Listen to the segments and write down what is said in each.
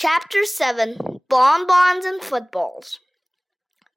Chapter 7 Bonbons and Footballs.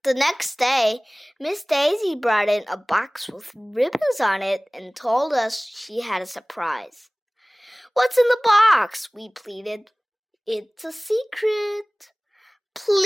The next day, Miss Daisy brought in a box with ribbons on it and told us she had a surprise. What's in the box? we pleaded. It's a secret. Please.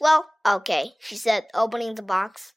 Well, okay, she said, opening the box.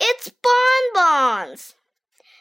It's bonbons.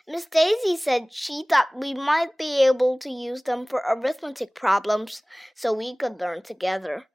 Miss Daisy said she thought we might be able to use them for arithmetic problems so we could learn together.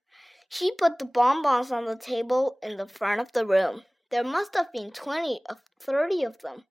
She put the bonbons on the table in the front of the room. There must have been twenty or thirty of them.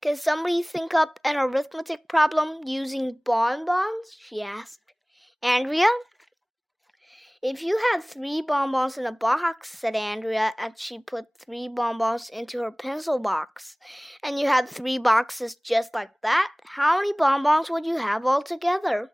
Can somebody think up an arithmetic problem using bonbons? she asked. Andrea? If you had three bonbons in a box, said Andrea as she put three bonbons into her pencil box, and you had three boxes just like that, how many bonbons would you have altogether?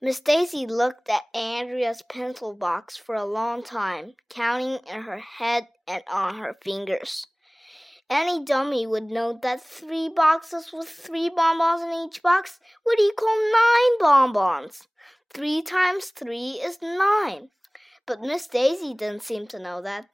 Miss Daisy looked at Andrea's pencil box for a long time, counting in her head and on her fingers. Any dummy would know that three boxes with three bonbons in each box would equal nine bonbons. Three times three is nine. But Miss Daisy didn't seem to know that.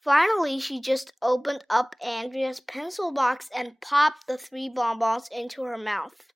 Finally, she just opened up Andrea's pencil box and popped the three bonbons into her mouth.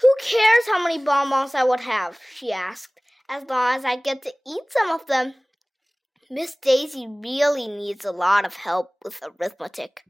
Who cares how many bonbons I would have? she asked, as long as I get to eat some of them. Miss Daisy really needs a lot of help with arithmetic.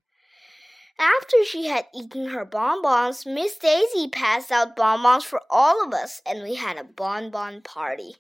After she had eaten her bonbons, Miss Daisy passed out bonbons for all of us, and we had a bonbon party.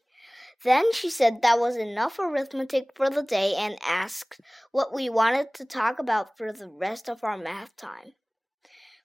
Then she said that was enough arithmetic for the day and asked what we wanted to talk about for the rest of our math time.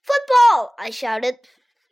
Football! I shouted.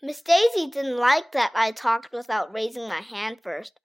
Miss Daisy didn't like that I talked without raising my hand first.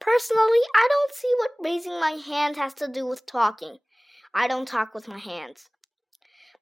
Personally, I don't see what raising my hand has to do with talking. I don't talk with my hands.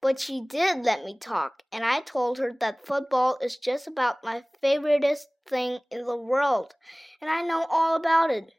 But she did let me talk, and I told her that football is just about my favoriteest thing in the world, and I know all about it.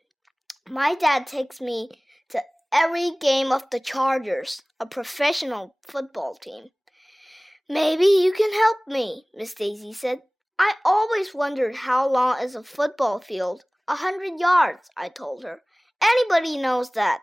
My dad takes me to every game of the Chargers, a professional football team. Maybe you can help me, Miss Daisy said. I always wondered how long is a football field. A hundred yards, I told her. Anybody knows that.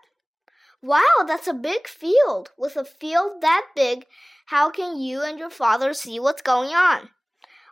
Wow, that's a big field. With a field that big, how can you and your father see what's going on?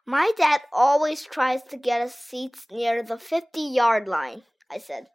My dad always tries to get us seats near the 50 yard line, I said.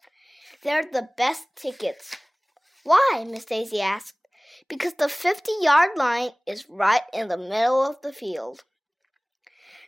They're the best tickets. Why? Miss Daisy asked. Because the 50 yard line is right in the middle of the field.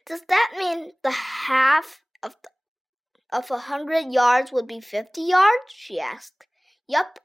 Does that mean the half of the, of a hundred yards would be 50 yards? she asked. Yup,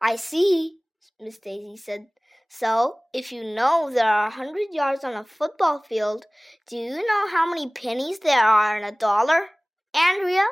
I see, Miss Daisy said. So, if you know there are a hundred yards on a football field, do you know how many pennies there are in a dollar? Andrea?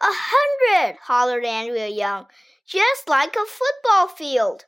A hundred, hollered Andrea Young, just like a football field.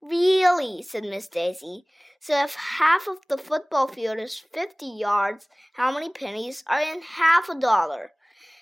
Really, said Miss Daisy. So if half of the football field is fifty yards, how many pennies are in half a dollar?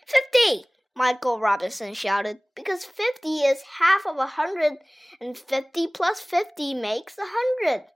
Fifty, Michael Robinson shouted, because 50 is half of a hundred, and 50 plus 50 makes a hundred.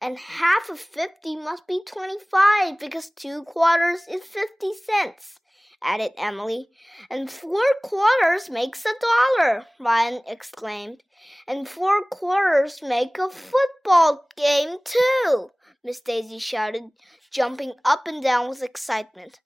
And half of 50 must be 25, because two quarters is 50 cents, added Emily. And four quarters makes a dollar, Ryan exclaimed. And four quarters make a football game, too, Miss Daisy shouted, jumping up and down with excitement.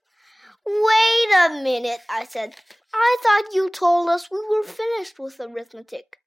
Wait a minute, I said. I thought you told us we were finished with arithmetic.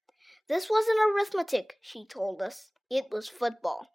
This wasn't arithmetic, she told us. It was football.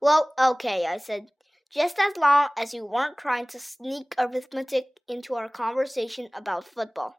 Well, okay, I said. Just as long as you weren't trying to sneak arithmetic into our conversation about football.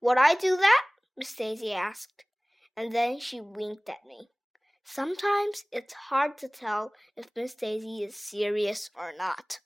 Would I do that? Miss Daisy asked. And then she winked at me. Sometimes it's hard to tell if Miss Daisy is serious or not.